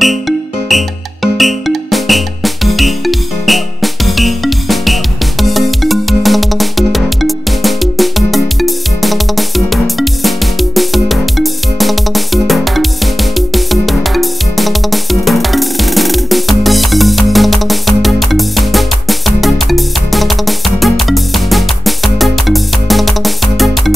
Música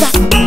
짝짝